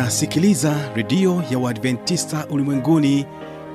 unasikiliza redio ya uadventista ulimwenguni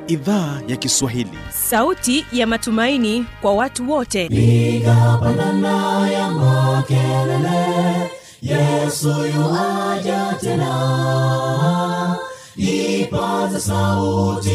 idhaa ya kiswahili. Sauti ya matumaini kwa watu wote. Nigapandana ya makelele yesu yuaja tena. Ipaza sauti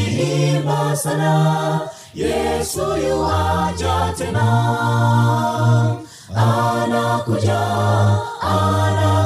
imba sana yesu yuaja tena. Anakuja anakuja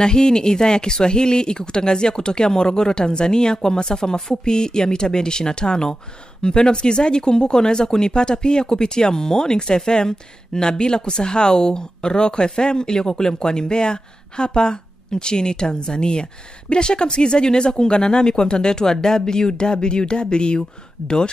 na hii ni idhaa ya kiswahili ikikutangazia kutokea morogoro tanzania kwa masafa mafupi ya mita bendi 25 mpendwa msikilizaji kumbuka unaweza kunipata pia kupitia morning fm na bila kusahau rock fm iliyoko kule mkoani mbeya hapa nchini tanzania. Bila shaka msikilizaji unaweza kuungana nami kwa mtandao wetu wa www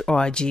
org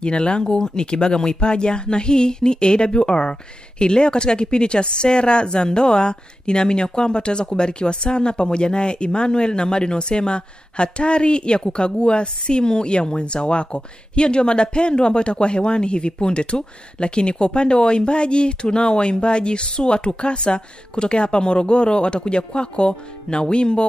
jina langu ni kibaga mwipaja na hii ni awr hii leo katika kipindi cha sera za ndoa ninaamini ya kwamba tutaweza kubarikiwa sana pamoja naye emmanuel na mada inayosema hatari ya kukagua simu ya mwenza wako. Hiyo ndio mada pendo ambayo itakuwa hewani hivi punde tu lakini kwa upande wa waimbaji tunao waimbaji sua tukasa kutokea hapa morogoro. Watakuja kwako na wimbo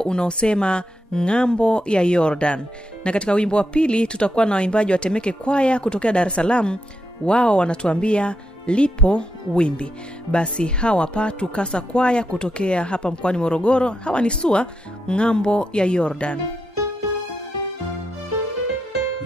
unaosema ng'ambo ya yordan. Na katika wimbo wa pili tutakuwa na waimbaji wa temeke kwaya kutokea dar es salaam. Wao wanatuambia lipo wimbi. Basi hawa pa tukasa kwaya kutokea hapa mkoani morogoro. Hawa ni sua ng'ambo ya yordan.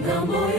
Ng'ambo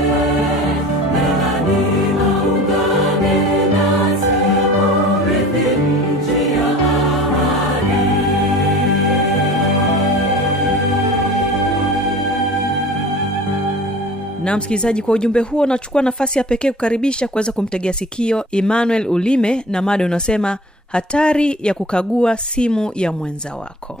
msikilizaji kwa ujumbe huo nachukua nafasi ya pekee kukaribisha kuweza kumtegea sikio emmanuel ulime na mada unasema hatari ya kukagua simu ya mwenza wako.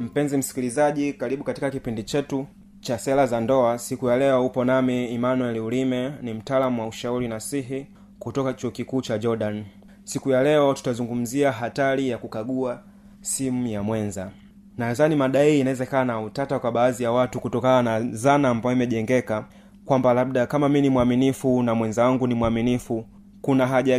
Mpenzi msikilizaji karibu katika kipindi chetu cha sera za ndoa siku ya leo upo nami emmanuel ulime ni mtaalamu wa ushauri nasihi kutoka chuo kikuu cha jordan. Siku ya leo tutazungumzia hatari ya kukagua simu ya mwenza. Nadhani mada hii inaweza ikawa na utata kwa baadhi ya watu kutokana na zana ambayo imejengeka kwamba labda kama mi ni mwaminifu na mwenza wangu ni mwaminifu kuna haja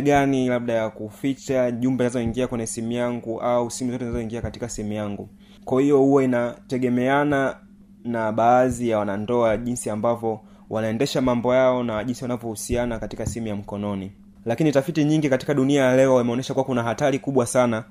gani labda ya kuficha jumbe zinazoingia kwenye simu yangu au simu zote zinazoingia katika simu yangu? Kwa hiyo huwa inategemeana na baadhi ya wanandoa jinsi ambavyo wanaendesha mambo yao na jinsi wanavyohusiana katika simu ya mkononi. Lakini tafiti nyingi katika dunia ya leo imeonyesha kuwa kuna hatari kubwa sana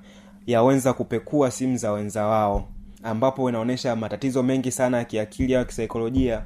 ya wenza kupekua simu za wenza wao ambapo inaonyesha matatizo mengi sana ya kiakili au kisaikolojia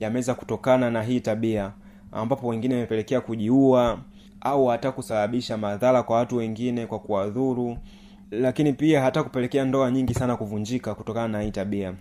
yameweza kutokana na hii tabia ambapo wengine imepelekea kujiua au hata kusababisha madhara kwa watu wengine kwa kuwadhuru lakini pia hata kupelekea ndoa nyingi sana kuvunjika kutokana na hii tabia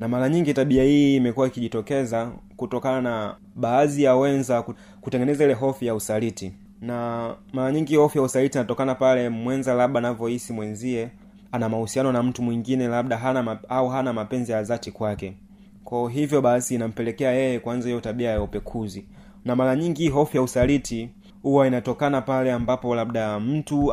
na mara nyingi tabia hii imekuwa ikijitokeza kutokana na baadhi ya wenza kutengeneza ile hofu ya usaliti. Na mara nyingi hofu ya usaliti inatokana pale mwenza labda anavyohisi mwenzie ana mahusiano na mtu mwingine labda hana au hana mapenzi ya dhati kwake. Kwa hivyo basi inampelekea yeye kuanza hiyo tabia ya upekuzi. Na mara nyingi hofu ya usaliti huwa inatokana pale ambapo labda mtu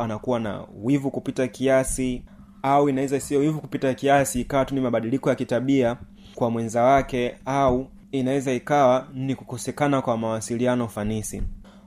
anakuwa na wivu kupita kiasi au inaweza sio wivu kupita kiasi ikawa tu ni mabadiliko ya kitabia kwa mwenza wake au inaweza ikawa ni kukosekana kwa mawasiliano fanisi.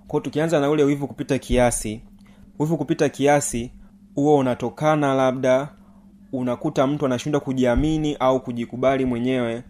Kwao tukianza na ule wivu kupita kiasi wivu kupita kiasi huo unatokana labda unakuta mtu anashindwa kujiamini au kujikubali mwenyewe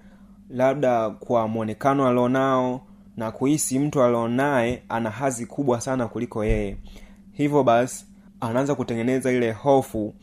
labda kwa mwonekano alionao na kuhisi mtu alionaye ana hazi kubwa sana kuliko yeye. Hivyo basi anaanza kutengeneza ile hofu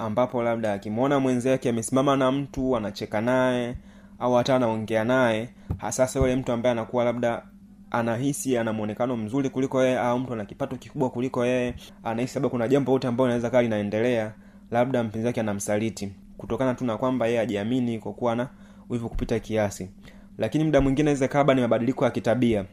ambapo labda akimwona mwenzake amesimama na mtu anacheka naye au hata anaongea naye hasasa yule mtu ambaye anakuwa labda anahisi ana mwonekano mzuri kuliko yeye au mtu ana kipato kikubwa kuliko yeye anahisi labda kuna jambo lote ambayo inaweza kaa linaendelea labda mpenzi wake anamsaliti. Kutokana tu na kwamba yeye ajiamini kwa kuwa na wivu kupita kiasi. Lakini muda mwingine inaweza kaba ni mabadiliko ya kitabia.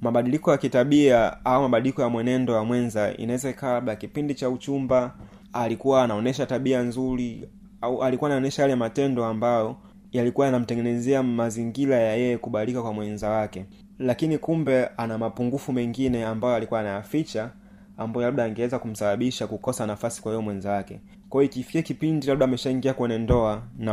Mabadiliko ya kitabia au mabadiliko ya mwenendo wa mwenza inaweza ikawa labda kipindi cha uchumba alikuwa anaonyesha tabia nzuri au alikuwa anaonyesha yale matendo ambayo yalikuwa yanamtengenezea mazingira ya yeye kubalika kwa mwenza wake. Lakini kumbe ana mapungufu mengine ambayo alikuwa anayaficha ambayo labda angeweza kumsababisha kukosa nafasi kwa hiyo mwenza wake. Kwa ikifikia kipindi labda ameshaingia kwenye ndoa na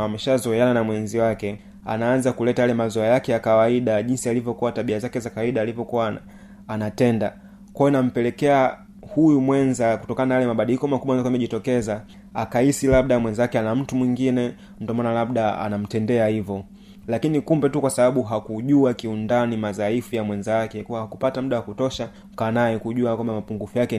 wameshazoeana na mwenzi wake anaanza kuleta yale mazoea yake ya kawaida jinsi alivyokuwa tabia zake za kawaida alivyokuwa anatenda. Kwao inampelekea huyu mwenza kutokana na yale mabadiliko makubwa amejitokeza akahisi labda mwenzake ana mtu mwingine ndio labda anamtendea hivyo. Lakini kumbe tu kwa sababu hakujua kiundani madhaifu ya mwenzake kwa hakupata muda wa kutosha kanaye kujua kwamba mapungufu yake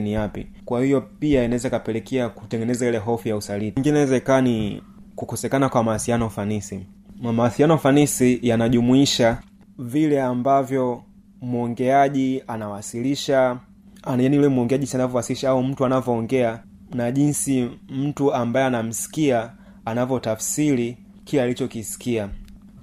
ni yapi. Kwa hiyo pia inaweza ikapelekea kutengeneza ile hofu ya usaliti. Ingine inaweza ikaa ni kukosekana kwa mawasiliano fanisi. Mawasiliano fanisi yanajumuisha vile ambavyo mwongeaji anawasilisha yani yule mwongeaji anavyowasilisha au mtu anavyoongea na jinsi mtu ambaye anamsikia anavyotafsiri kile alichokisikia.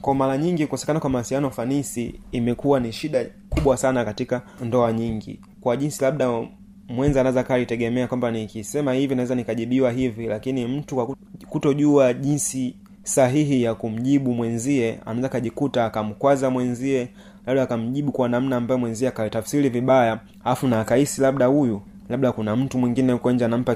Kwa mara nyingi kukosekana kwa mawasiliano fanisi imekuwa ni shida kubwa sana katika ndoa nyingi. Kwa jinsi labda mwenza anaweza kaa alitegemea kwamba nikisema hivi naweza nikajibiwa hivi lakini mtu kwa kutojua jinsi sahihi ya kumjibu mwenzie anaweza akajikuta akamkwaza mwenzie labda akamjibu kwa namna ambayo mwenzie akatafsiri vibaya afu na akahisi labda huyu labda kuna mtu mwingine huko nje anampa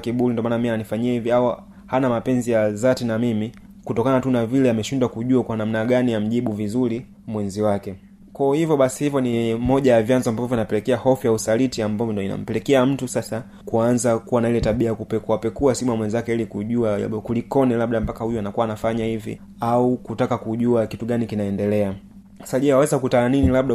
kiburi ndio maana mi ananifanyia hivi au hana mapenzi ya dhati na mimi kutokana tu na vile ameshindwa kujua kwa namna gani amjibu vizuri mwenzi wake. Kwa hivyo basi hivyo ni moja ya vyanzo ambavyo vinapelekea hofu ya usaliti ambayo ndo inampelekea mtu sasa kuanza kuwa na ile tabia ya kupekuapekua simu ya mwenzake ili kujua kulikone labda mpaka huyu anakuwa anafanya hivi au kutaka kujua kitu gani kinaendelea sasa je waweza kukutana nini labda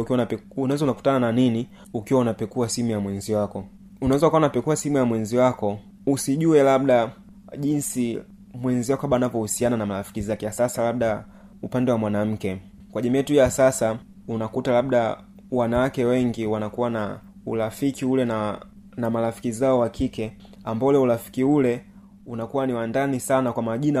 ukiwa unaweza unakutana na nini ukiwa unapekua simu ya mwenzi wako? Unaweza ukawa unapekua simu ya mwenzi wako usijue labda jinsi mwenzi wako labda anavyohusiana na marafiki zake sasa labda upande wa mwanamke. Kwa jamii yetu ya sasa unakuta labda wanawake wengi wanakuwa na urafiki ule na na marafiki zao wa kike ambao ule urafiki ule unakuwa ni wandani sana kwa majina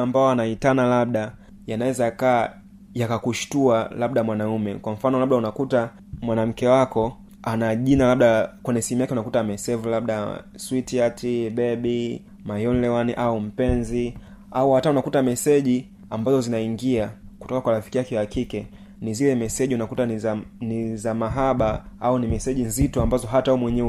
ambao anaitana labda yanaweza kaa yakakushtua labda mwanaume. Kwa mfano labda unakuta mwanamke wako ana jina labda kwenye simu yake unakuta amesave labda sweetheart baby my only one au mpenzi au hata unakuta meseji ambazo zinaingia kutoka kwa rafiki yake wa kike ni zile meseji unakuta ni za ni za mahaba au ni meseji nzito ambazo hata wewe mwenyewe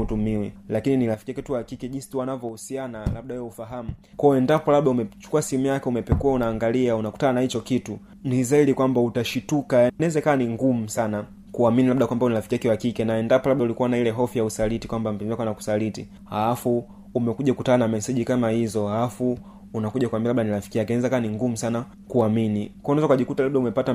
utumiwi lakini ni rafiki yake tu wa kike jinsi tu wanavyohusiana labda wewe ufahamu kwao endapo labda umechukua simu yake umepekua unaangalia unakutana na hicho kitu ni zaidi kwamba utashituka. Inaweza ikawa ni ngumu sana kuamini labda kwamba ni rafiki yake wa kike na endapo labda ulikuwa na ile hofu ya usaliti kwamba mpenzi wako anakusaliti alafu umekuja kutana na meseji kama hizo alafu unakuja kuambia labda ni rafiki yake. Inaweza kaa ni ngumu sana kuamini. Kwa unaweza ukajikuta labda umepata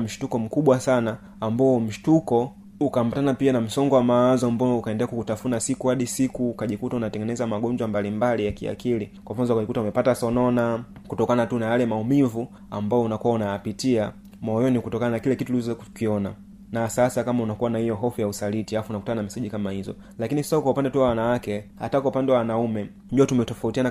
mshtuko mkubwa sana ambao mshtuko ukaambatana pia na msongo wa mawazo ambao ukaendelea kukutafuna siku hadi siku ukajikuta unatengeneza magonjwa mbalimbali ya kiakili. Kwa mfano ukajikuta umepata sonona kutokana tu na yale maumivu ambao unakuwa unayapitia moyoni kutokana na kile kitu ulizo kukiona na sasa kama unakuwa na hiyo hofu ya usaliti alafu unakutana na meseji kama hizo. Lakini sio kwa upande tu wa wanawake hata kwa upande wa wanaume jua tumetofautiana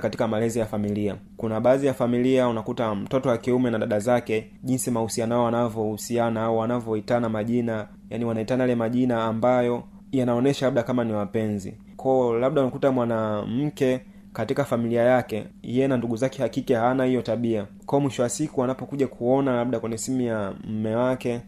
katika malezi ya familia. Kuna baadhi ya familia unakuta mtoto wa kiume na dada zake jinsi mahusiano yao wanavyohusiana au wanavyoitana majina yani wanaitana yale majina ambayo yanaonyesha labda kama ni wapenzi. Kwao labda unakuta mwanamke katika familia yake yeye na ndugu zake hakike hana hiyo tabia. Kwao mwisho wa siku anapokuja kuona labda kwenye simu ya mme wake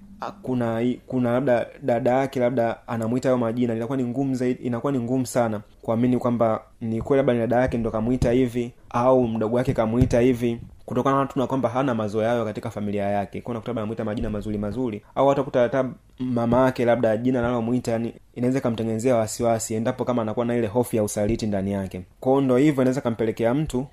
kuna kuna labda dada yake labda anamwita hayo majina inakuwa ni ngumu zaidi inakuwa ni ngumu sana kuamini kwamba ni kweli labda ni dada yake ndo kamwita hivi au mdogo wake kamwita hivi kutokana na tuna kwamba hana mazoea hayo katika familia yake. Kwa nakuta anamwita majina mazuri mazuri au hata kuta hata mama yake labda jina analomwita yani inaweza ikamtengenezea wasiwasi endapo kama anakuwa na ile hofu ya usaliti ndani yake. Kwao ndo hivyo inaweza kampelekea mtu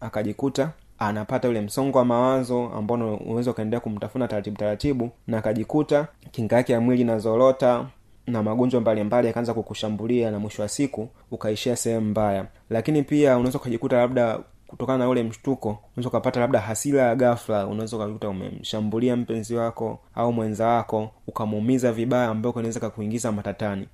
akajikuta anapata ule msongo wa mawazo ambao unaweza ukaendelea kumtafuna taratibu taratibu na akajikuta kinga yake ya mwili inazorota na magonjwa mbalimbali yakaanza kukushambulia na mwisho wa siku ukaishia sehemu mbaya. Lakini pia unaweza ukajikuta labda kutokana na ule mshtuko unaweza ukapata labda hasira ya ghafla unaweza ukakuta umemshambulia mpenzi wako au mwenza wako ukamuumiza vibaya ambayo inaweza kakuingiza matatani.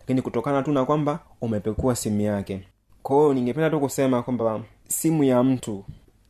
Lakini kutokana tu na kwamba umepekua simu yake. Kwa hiyo ningependa tu kusema kwamba simu ya mtu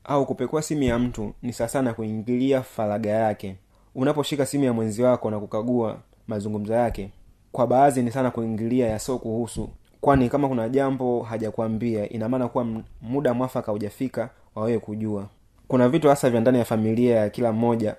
au kupekua simu ya mtu ni sasa na kuingilia faraga yake. Unaposhika simu ya mwenzi wako na kukagua mazungumzo yake kwa baadhi ni sana kuingilia yasio kuhusu kwani kama kuna jambo hajakwambia inamaana kuwa muda mwafaka hujafika wa wewe kujua. Kuna vitu hasa vya ndani ya familia ya kila mmoja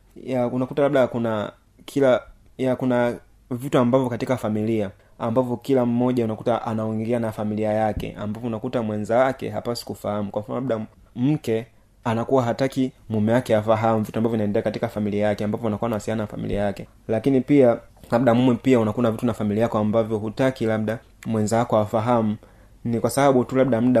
unakuta labda kuna kila ya kuna vitu ambavyo katika familia ambavyo kila mmoja unakuta anaongea na familia yake ambapo unakuta mwenza wake hapasi kufahamu. Kwa mfano labda mke anakuwa hataki mume wake afahamu vitu ambavyo vinaendelea katika familia yake ambapo anakuwa anawasiliana na familia yake. Lakini pia labda mume pia unakuwa na vitu na familia yako ambavyo hutaki labda mwenza wako afahamu. Ni kwa sababu tu labda muda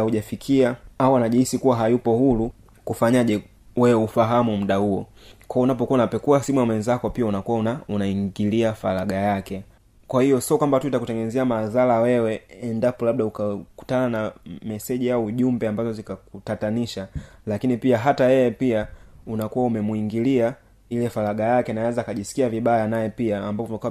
hujafikia au anajihisi kuwa hayupo huru kufanyaje wewe ufahamu muda huo. Kwa unapokuwa unapekua simu ya mwenzako pia unakuwa una unaingilia faraga yake kwa hiyo sio kwamba tu itakutengenezea madhara wewe endapo labda ukakutana na meseji au ujumbe ambazo zikakutatanisha lakini pia hata yeye pia unakuwa umemuingilia ile faraga yake naweza akajisikia vibaya naye pia ambapo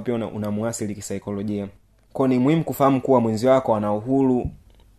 pia unamuasili kisaikolojia. Kwao ni muhimu kufahamu kuwa mwenzi wako ana uhuru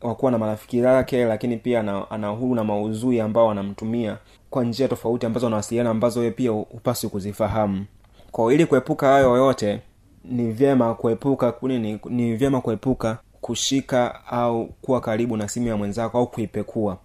wa kuwa na marafiki zake lakini pia ana, uhuru na maudhui ambao anamtumia kwa njia tofauti ambazo anawasiliana ambazo wewe pia hupaswi kuzifahamu. Kwao ili kuepuka hayo yote ni vyema kuepuka ni, ni vyema kuepuka kushika au kuwa karibu na simu ya mwenzako au kuipekua.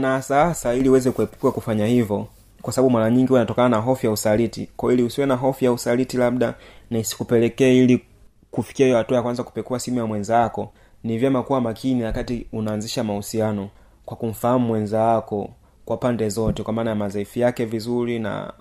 Na sasa ili uweze kuepuka kufanya hivyo kwa sababu mara nyingi huwa na hofu ya usaliti. Kwa ili usiwe na hofu ya usaliti labda na isikupelekee ili kufikia hiyo hatua ya kwanza kupekua simu ya mwenzako ni vyema kuwa makini wakati unaanzisha mahusiano kwa kumfahamu mwenza wako kwa pande zote kwa maana ya madhaifu yake vizuri na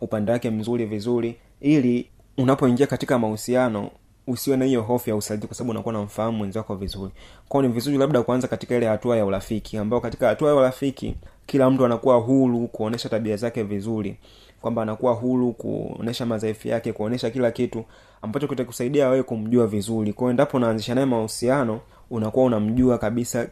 upande wake mzuri vizuri ili unapoingia katika mahusiano usiwe na hiyo hofu ya usaliti kwa sababu unakuwa unamfahamu mwenzako vizuri. Kwao ni vizuri labda kuanza katika ile hatua ya urafiki ambao katika hatua ya urafiki kila mtu anakuwa huru kuonesha tabia zake vizuri kwamba anakuwa huru kuonesha madhaifu yake kuonesha kila kitu ambacho kitakusaidia wewe kumjua vizuri. Kwao endapo unaanzisha naye mahusiano unakuwa unamjua kabisa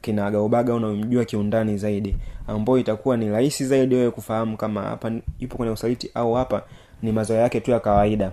kinagaubaga unamjua kiundani zaidi ambayo itakuwa ni rahisi zaidi wewe kufahamu kama hapa yupo kwenye usaliti au hapa ni mazoea yake tu ya kawaida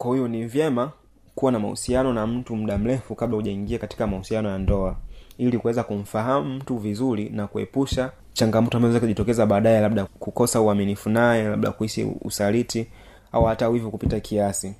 kwa hiyo ni vyema kuwa na mahusiano na mtu muda mrefu kabla hujaingia katika mahusiano ya ndoa ili kuweza kumfahamu mtu vizuri na kuepusha changamoto ambazo zinaweza kujitokeza baadaye labda kukosa uaminifu naye labda kuishi usaliti au hata wivu kupita kiasi.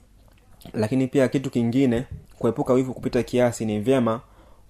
Lakini pia kitu kingine kuepuka wivu kupita kiasi ni vyema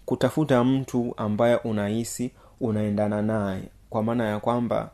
kutafuta mtu ambaye unahisi unaendana naye. Kwa maana ya kwamba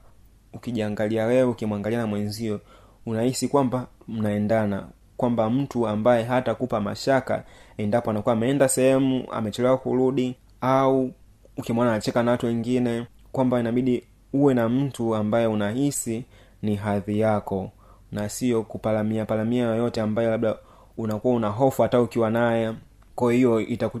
ukijiangalia wewe ukimwangalia na mwenzio unahisi kwamba mnaendana kwamba mtu ambaye hatakupa mashaka endapo anakuwa ameenda sehemu amechelewa kurudi au ukimwona anacheka na watu wengine kwamba inabidi uwe na mtu ambaye unahisi ni hadhi yako na sio kupalamia palamia yoyote ambayo labda unakuwa una hofu hata ukiwa naye. Kwa hiyo itaku,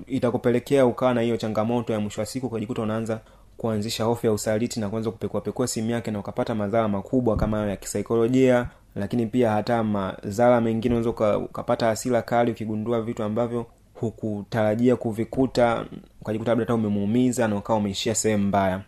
itakupelekea ukawa na hiyo changamoto ya mwisho wa siku ukajikuta unaanza kuanzisha hofu ya usaliti na kuanza kupekuapekua simu yake na ukapata madhara makubwa kama hayo ya kisaikolojia lakini pia hata madhara mengine unaweza ukapata hasira kali ukigundua vitu ambavyo hukutarajia kuvikuta ukajikuta labda hata umemuumiza na ukawa umeishia sehemu mbaya.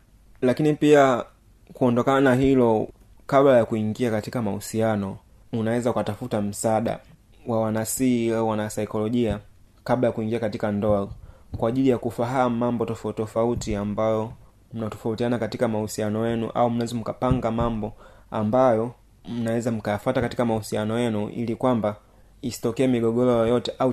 Lakini pia kuondokana na hilo kabla ya kuingia katika mahusiano unaweza ukatafuta msaada wa wanasii au wanasaikolojia kabla ya kuingia katika ndoa kwa ajili ya kufahamu mambo tofauti tofauti ambayo mnatofautiana katika mahusiano yenu au mnaweza mkapanga mambo ambayo mnaweza mkayafata katika mahusiano yenu ili kwamba isitokee migogoro yoyote au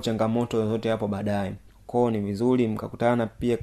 changamoto yoyote hapo baadaye. Kwao ni vizuri mkakutana pia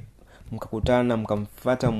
mkakutana mkamfata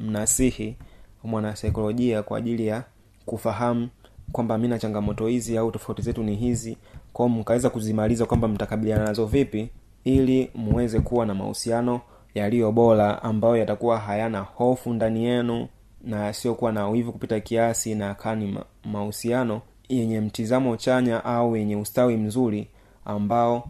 mnasihi mwanasaikolojia kwa ajili ya kufahamu kwamba mi na changamoto hizi au tofauti zetu ni hizi. Kwao mkaweza kuzimaliza kwamba mtakabiliana nazo vipi ili muweze kuwa na mahusiano yaliyo bora ambayo yatakuwa hayana hofu ndani yenu na yasiyokuwa na wivu kupita kiasi na kaa ni mahusiano yenye mtizamo chanya au yenye ustawi mzuri ambao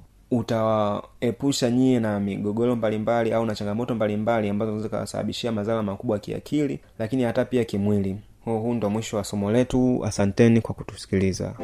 utawaepusha nyie na migogoro mbalimbali au na changamoto mbalimbali ambazo zinaweza zikawasababishia madhara makubwa kiakili lakini hata pia kimwili. Huu ndo mwisho wa somo letu. Asanteni kwa kutusikiliza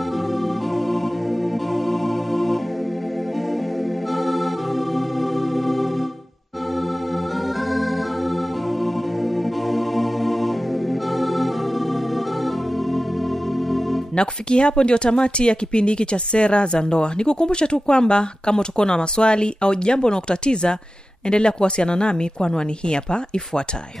na kufikia hapo ndio tamati ya kipindi hiki cha sera za ndoa. Nikukumbusha tu kwamba kama utakuwa na maswali au jambo unaokutatiza endelea kuwasiliana nami kwa anwani hii hapa ifuatayo.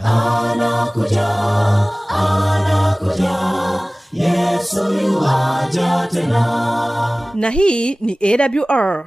Na hii ni awr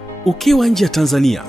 ukiwa nje ya tanzania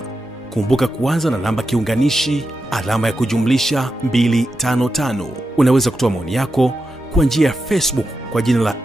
kumbuka kuanza na namba kiunganishi alama ya kujumlisha 255 unaweza kutoa maoni yako kwa njia ya facebook kwa jina la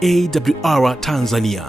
awr tanzania.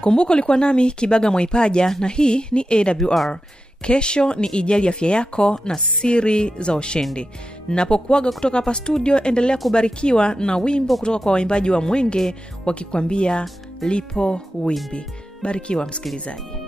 Kumbuka ulikuwa nami kibaga mwaipaja na hii ni awr kesho ni ijali afya yako na siri za ushindi. Napokuaga kutoka hapa studio endelea kubarikiwa na wimbo kutoka kwa waimbaji wa mwenge wakikwambia lipo wimbi. Barikiwa msikilizaji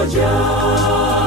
pamoja ngano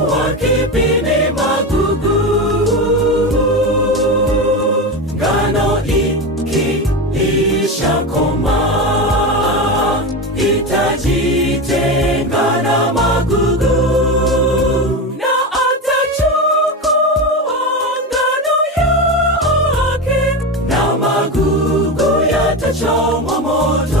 Chomwa moto.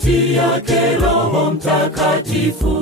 sauti yake Roho Mtakatifu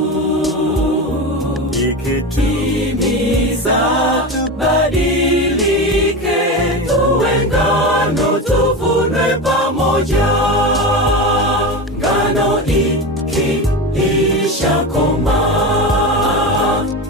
ikituhimiza badilike, tuwe ngano tuvune pamoja. Ngano ikiishakoma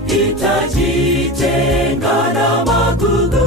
itajitenga na magugu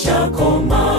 imeshakoma.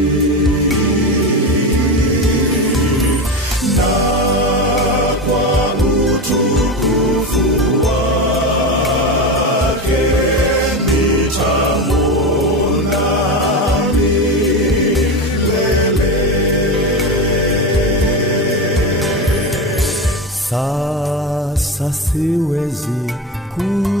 seu execúdio.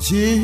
De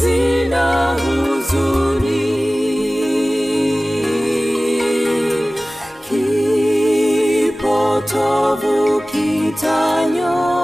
machozi na huzuni. Kipotovu kitanyoka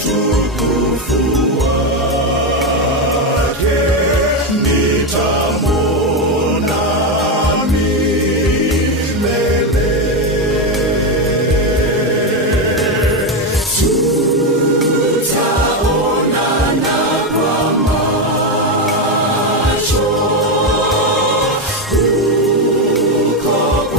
utukufu